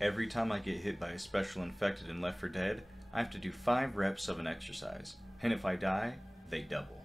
Every time I get hit by a special infected and Left 4 Dead, I have to do 5 reps of an exercise. And if I die, they double.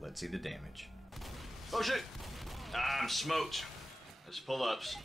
Let's see the damage. Oh shit! I'm smoked. Let's pull ups.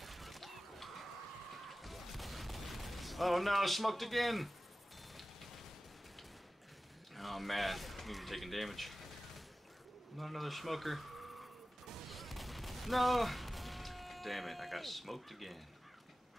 Oh no, smoked again! Oh man, you're taking damage. Not another smoker. No! Damn it, I got smoked again.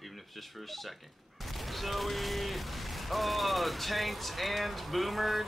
Even if just for a second. Zoe! Oh, tanked and boomered.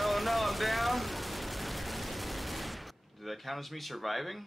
Oh no, I'm down. Did that count as me surviving?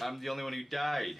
I'm the only one who died.